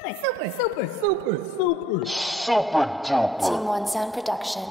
super, super, super, super, super. Team One Sound Production.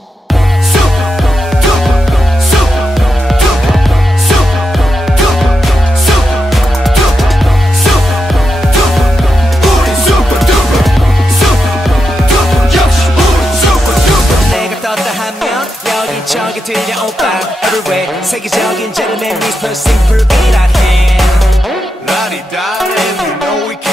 내가 떴다 하면 여기저기 들려온 빵 Everywhere 세계적인 gentleman whisper simple in our hand La-di-da-di, you know we came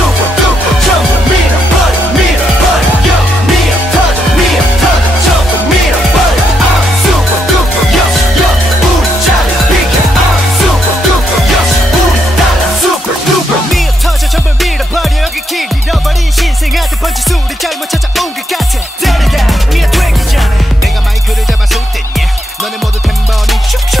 버려 여기 길 잃어버린 신생한테 번지 소리 잘못 찾아온 것 같아. 데려가 미어 되기 전에. 내가 마이크를 잡았을 땐 yeah. 너네 모두 템버린 슉슉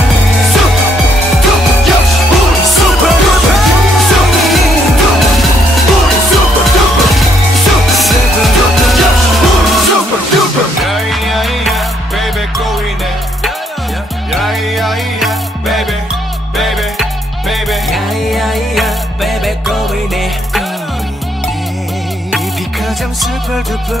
because I'm super duper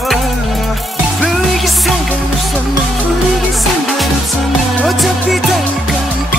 분위기 상관없어 나 분위기 상관없어 나 어차피 달릴 거니까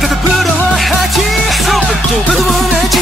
다들 부러워하지 너도 원하지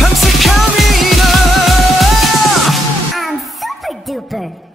밤새 coming up I'm super duper.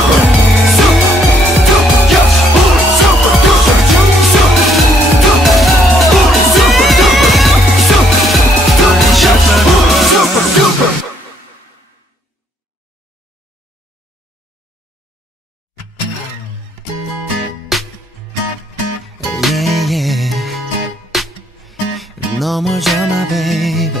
넘어져 my baby.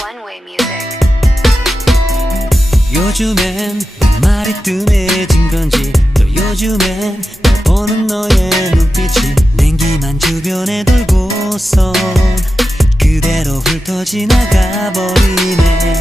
One Way Music. 요즘엔 내 말이 뜸해진 건지 또 요즘엔 날 보는 너의 눈빛이 냉기만 주변에 돌고서 그대로 훑어 지나가 버리네.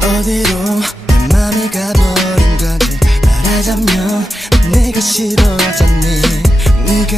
어디로 내 맘이 가버린 건지 말하자면 내가 싫어졌니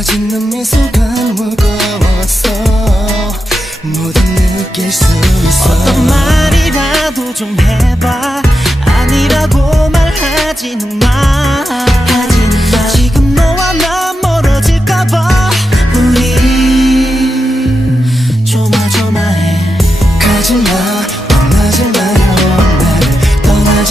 짓는 미소가 무거웠어. 모두 느낄 수 있어. 어떤 말이라도 좀해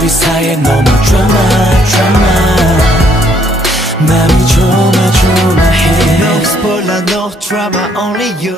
우리 사이에 너무 드라마 드라마 맘이 조마조마해 No spoiler, no drama, only you.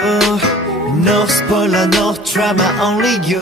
No spoiler, no drama, only you.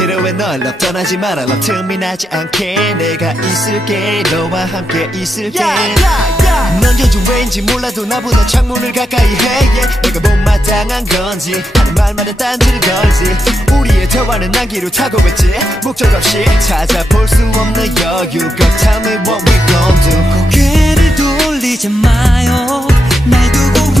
필요해 널 love 떠나지 마라. love 틈이나지 않게 내가 있을게. 너와 함께 있을게 yeah, 넌 요즘 왠지 몰라도 나보다 창문을 가까이 해. Yeah. 내가 못마땅한 건지 하는 말마다 딴지를 걸지. 우리의 대화는 난기로 타고 있지. 목적 없이 찾아볼 수 없는 여유 got tell me what we gon' do 고개를 돌리지 마요. 날 두고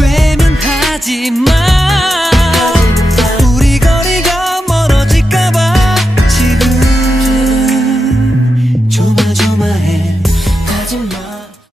외면하지 마.